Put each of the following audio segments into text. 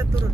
kita turun.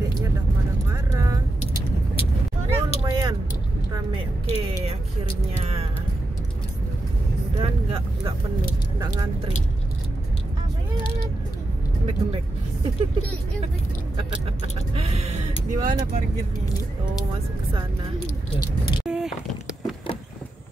Deknya udah marah-marah. Oh lumayan. Rame. Oke akhirnya. Mudahan nggak nggak penuh nggak ngantri. Kembek kembek di mana parkirnya? Ini oh masuk ke sana.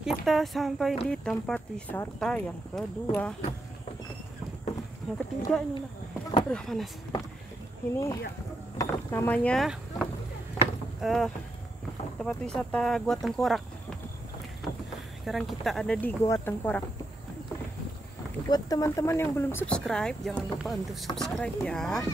Kita sampai di tempat wisata yang kedua. Yang ketiga ini lah. Aduh panas ini namanya eh, tempat wisata Gua Tengkorak. Sekarang kita ada di Gua Tengkorak. Buat teman-teman yang belum subscribe jangan lupa untuk subscribe ya.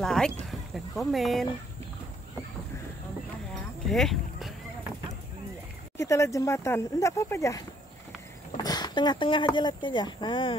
Like dan komen. Oke. Kita lihat jembatan. Enggak apa-apa aja tengah-tengah aja lihatnya aja nah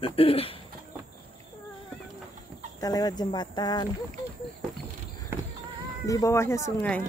kita lewat jembatan. Di bawahnya sungai.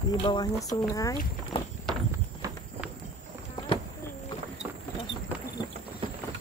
Di bawahnya sungai.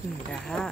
Enggak.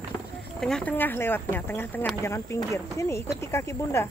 Tengah-tengah lewatnya. Tengah-tengah jangan pinggir. Sini ikuti kaki bunda.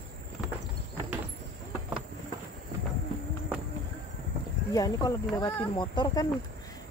Ya ini kalau dilewatin motor kan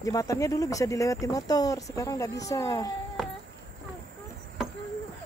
jembatannya dulu bisa dilewati motor. Sekarang nggak bisa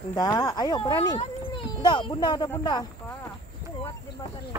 enggak ayo berani. Enggak bunda ada bunda. Kuat jembatannya.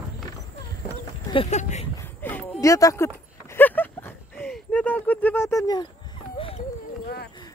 dia takut. Dia takut jembatannya.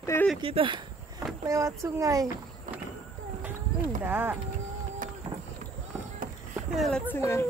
Eh, kita lewat sungai. Enggak Ya, lewat sungai.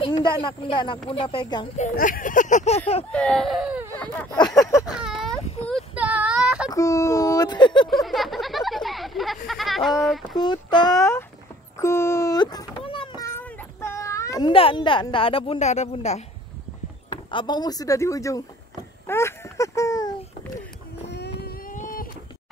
Enggak nak enggak nak. Bunda pegang takut. Aku takut. Mana mau ndak enggak enggak enggak ada bunda ada bunda. Abangmu sudah di ujung.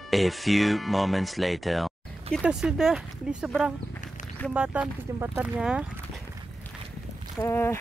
A few moments later. kita sudah di seberang jembatan di jembatannya. Eh.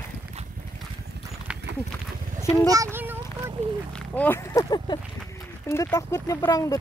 Sindut lagi numpuk di oh Sindut takut nyebrang Dut.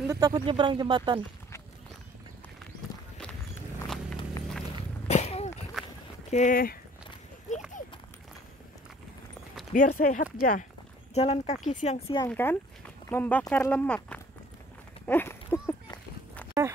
Sindut takut nyebrang jembatan. Oke. Biar sehat ja. Jalan kaki siang-siang kan? Membakar lemak. Ah,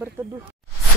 berteduh.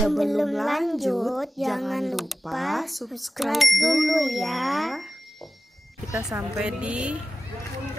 Sebelum lanjut, jangan lupa subscribe dulu ya. Kita sampai di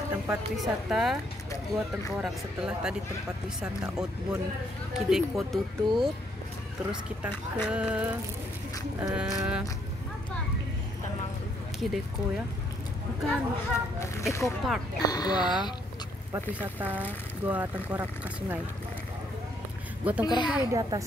tempat wisata Gua Tengkorak setelah tadi tempat wisata Outbound Kideko tutup. Terus kita ke eh, Kideko ya. Bukan Eco Park. Gua tempat wisata Gua Tengkorak ke sungai. Gua Tengkoraknya di atas.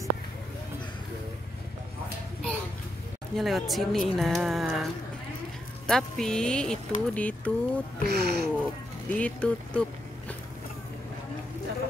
Nya lewat sini nah. Tapi itu ditutup, ditutup.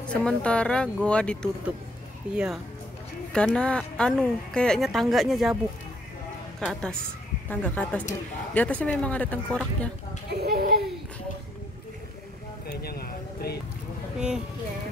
Sementara goa ditutup. Iya. Karena anu kayaknya tangganya jabuk ke atas, tangga ke atasnya. Di atasnya memang ada tengkoraknya. kayaknya ngantri Nih,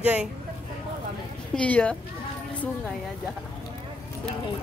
Jai. Iya. Sungai aja. Sungai.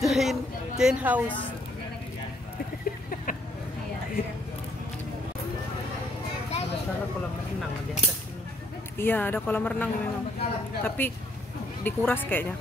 Jain, Jain House. ada sana kolam renang di atas ini Iya, ada kolam renang memang. Tapi dikuras kayaknya.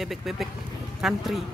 Bebek-bebek country.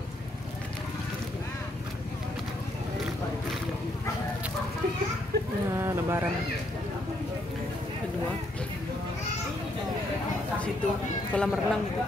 Nah, lebaran kedua. Situ kolam renang itu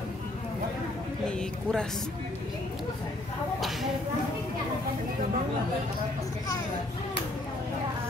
dikuras.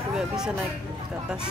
Nggak bisa naik ke atas.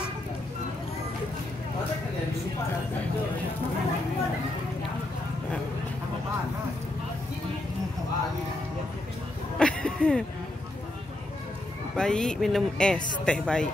Bayi minum es teh bayi.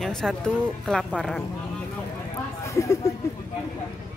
Yang satu kelaparan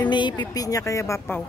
Ini pipinya kayak bapau.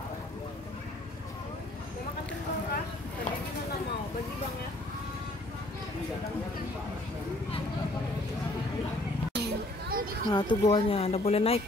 Nah, tuh goanya, anda boleh naik.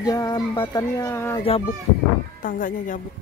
Jambatannya jabuk, tangganya jabuk.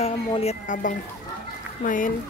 Kita mau lihat abang main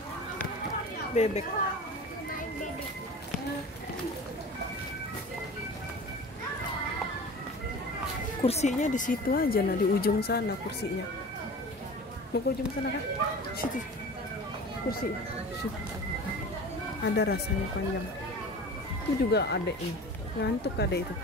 bebek. Kursinya di situ aja nah di ujung sana kursinya. Mau ke ujung sana kan? Situ. Kursi. Situ. Ada rasanya panjang. Itu juga adek nih. Ngantuk adek itu.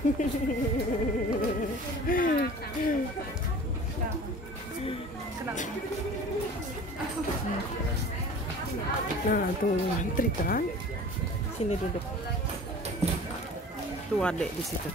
Nah, tuh ngantri kan? Sini duduk. Tuh adek di situ.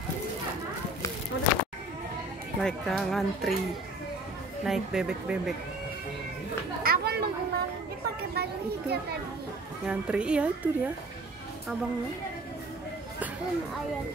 Mereka ngantri naik bebek-bebek. Aku nunggu dia pakai baju hijau tadi. Ngantri, iya itu dia. Abangnya. Ayam.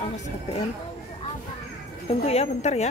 Awas HPN. Tunggu ya, bentar ya.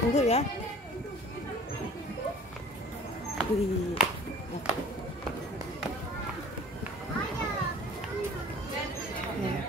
Tunggu ya. Wih. Ya.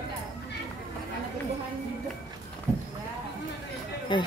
Eh,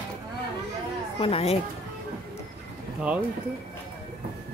mau naik? Tahu itu.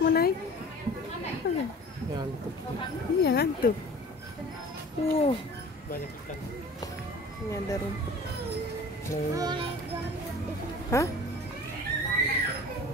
Mau naik? Ngantuk. Iya ngantuk. Wow, Banyak ikan. ini ada rumput. Hah?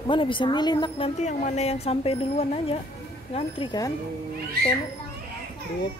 Mana bisa milih nak nanti yang mana yang sampai duluan aja. Ngantri kan? Puluh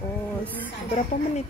Oh, berapa menit?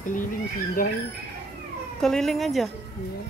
keliling sindah ini. Keliling aja. Iya.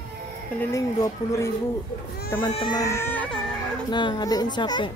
Keliling 20.000 teman-teman. Nah, ada yang capek.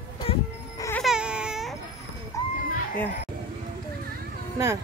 Ya. Nah,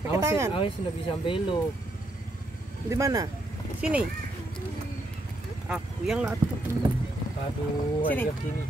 pakai Awas, tangan. awas sudah bisa belok. Di mana? Sini. Aku yang latuk. Aduh, Sini. sini.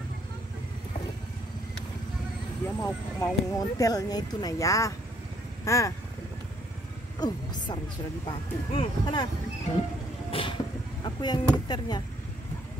Dia mau mau ngontelnya itu nah ya. Hah? Uh, besar sudah dipaku. Hmm, sana. Aku yang nyetirnya.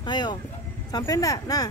Ayo. Sampai enggak? Nah.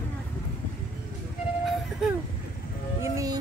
Ini.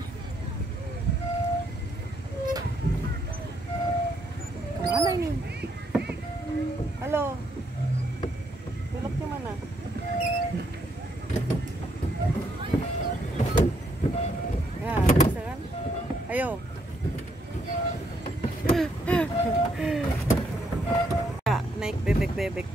Ke mana ini? Halo. Beloknya mana? Ya, bisa kan? Ayo. Ya, naik bebek-bebek.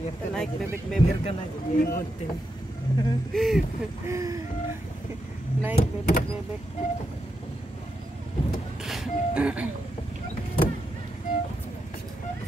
Biarkan Naik aja. bebek-bebek. Biarkan aja dia ngonten. Naik bebek-bebek.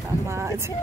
Sama aja.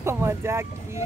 Sama Jaki.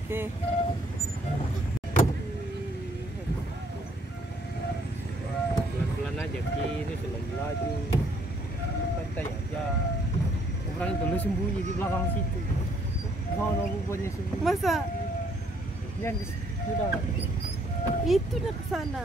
Oke. Pelan-pelan aja kini selalu laju. Santai aja. Orang dulu sembunyi di belakang situ. Mau nunggu punya sembunyi. Masa Yang sudah. Itu udah ke sana?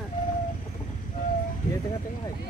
Dia tengah-tengah aja.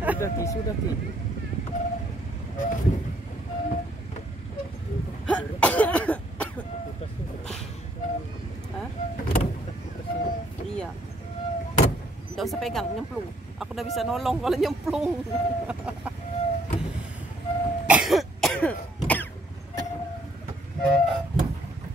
Sudah ti, sudah ti. Iya. Nggak usah pegang, nyemplung. Aku udah bisa nolong kalau nyemplung.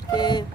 Oke.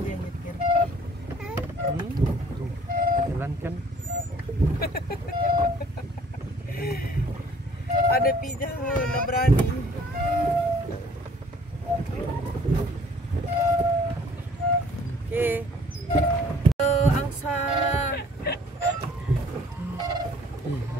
Dia nyetir. Hmm? Tuh, jalan kan. Ada pijak udah berani. Oke. Halo, angsa.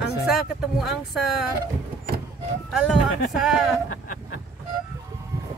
Angsa ketemu angsa. Halo angsa.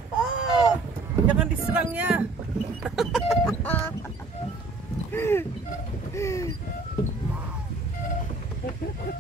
Oh, jangan diserang ya.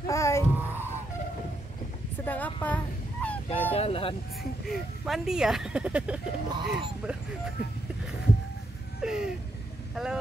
Hai. Sedang apa? Jalan-jalan. Mandi ya? Halo.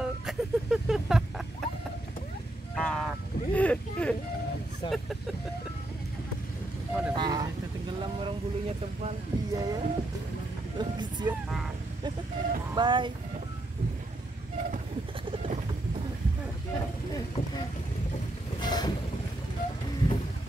Mana tenggelam orang bulunya tebal. Iya ya. Ya. Bye.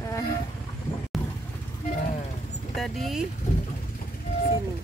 Ah, Nah, kita di sini.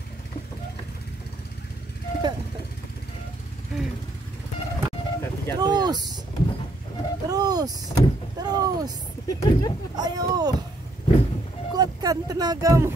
Terus. Terus. Terus. Ayo. Kuatkan tenagamu.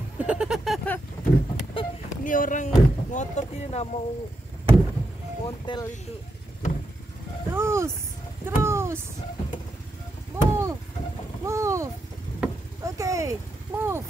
Ini orang ngotot ini nak mau montel itu. Terus. Terus. Move. Move. Oke, move.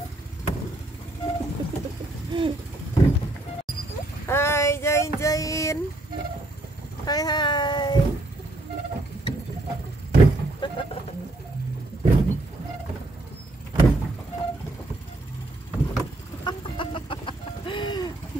Hai, Jain Jain. Hai hai.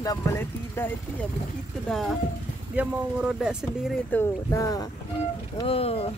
Nggak boleh tidak itu ya begitu dah. Dia mau ngeroda sendiri tuh. Nah, oh,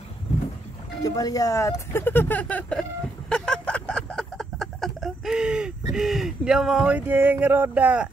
coba lihat. dia mau dia yang ngeroda.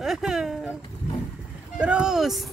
Terus.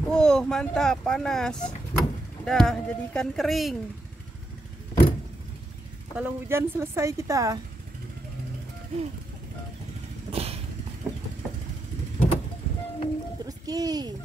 Uh, mantap, panas. Dah, jadi ikan kering. Kalau hujan selesai kita. Ki.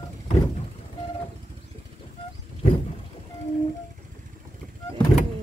Ini.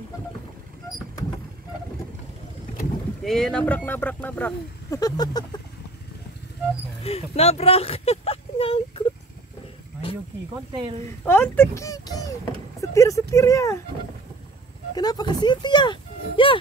Eh, nabrak, nabrak, nabrak. nabrak. Nyangkut. Ayo Ki, kontel. Oh, itu Kiki. Setir-setir ya. Kenapa ke situ ya? Ya.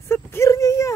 Setirnya ya.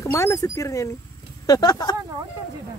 Ke mana setirnya nih? Sana, kontel sudah.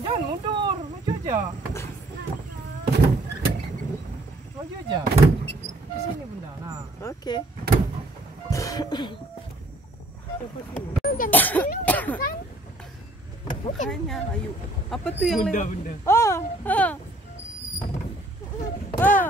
Jangan mundur, maju aja. Maju aja. Ke sini bunda. Nah, Oke. siapa sih? Makanya, ayo. Apa tuh yang Bunda, lewat? bunda. Oh, oh. Oh.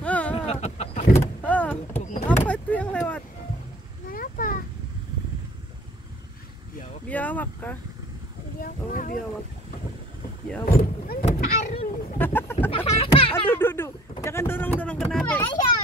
Oh, oh. Apa itu yang lewat? Kenapa? Biawak. Biawak kah? Dia Oh, biawak. Biawak. taruh. Aduh, duh, duh. Jangan dorong-dorong ke nada. Bahaya.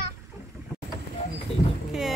Oke,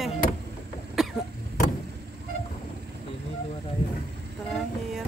Ini luar air. terakhir.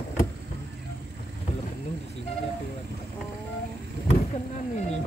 Kalau penuh di sini dia keluar. Oh, Ini kan anu ini.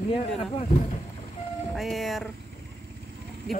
Ini Udah, apa? air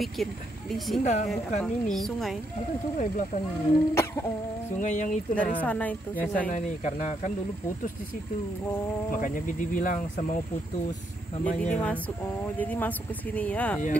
dibikin di sini. Enggak, eh, bukan apa, ini. Sungai. Bukan sungai belakang ini. Oh. Sungai yang itu Dari nah. sana itu Yang sungai. sana nih karena kan dulu putus di situ. Oh. Makanya Bidi bilang semau putus namanya. Jadi masuk. Oh, jadi masuk ke sini ya. Iya.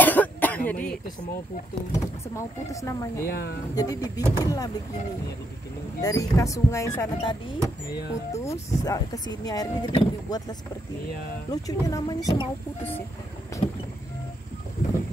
Jadi- jadi itu semau putus. Semau putus namanya. Iya. Jadi dibikin lah begini. Iya dibikin. Dari ke sungai sana tadi Iya. putus ah, ke sini airnya jadi dibuatlah seperti. Iya. Lucunya namanya semau putus ya.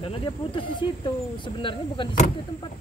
Karena dia putus di situ. Sebenarnya bukan di situ tempat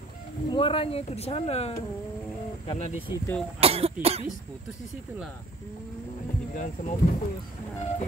muaranya itu di sana. Oh. Karena di situ anu tipis, putus di situ lah. Hmm. Jadi bilang semau putus. Oke.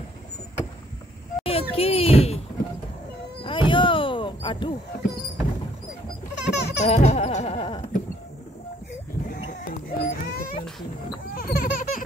Ayo Ki. Ayo. Aduh.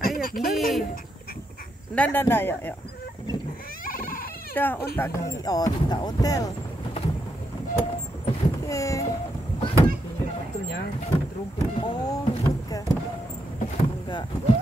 Ayo Ki. Dan dan dan ya ya. Dah ontak Ki. Oh, tak hotel. Terumput. Oh? Enggak. Uh,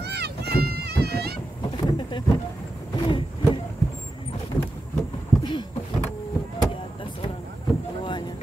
di atas orang duanya.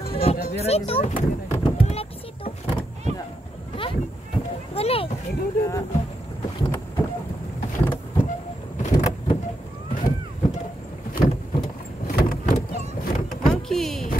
Ada biar aja, biar aja, biar aja. Naik Kuning. Monkey.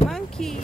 Monkey.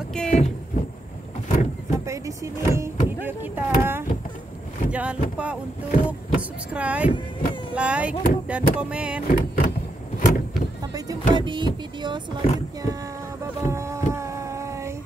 Oke. Sampai di sini video kita. Jangan lupa untuk subscribe, like, dan komen. Sampai jumpa di video selanjutnya. Bye bye.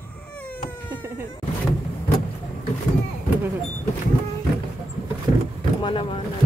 Ke mana-mana.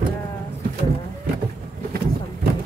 Ya, sudah sampai.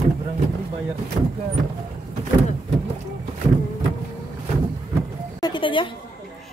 Nyebrang ini bayar juga. Kita aja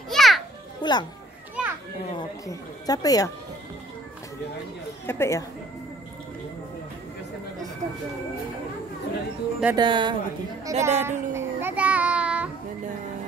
Ya. pulang. Ya. Oh, Oke. Capek ya? Capek ya? Dadah gitu. Dadah dulu. Dadah. Dadah.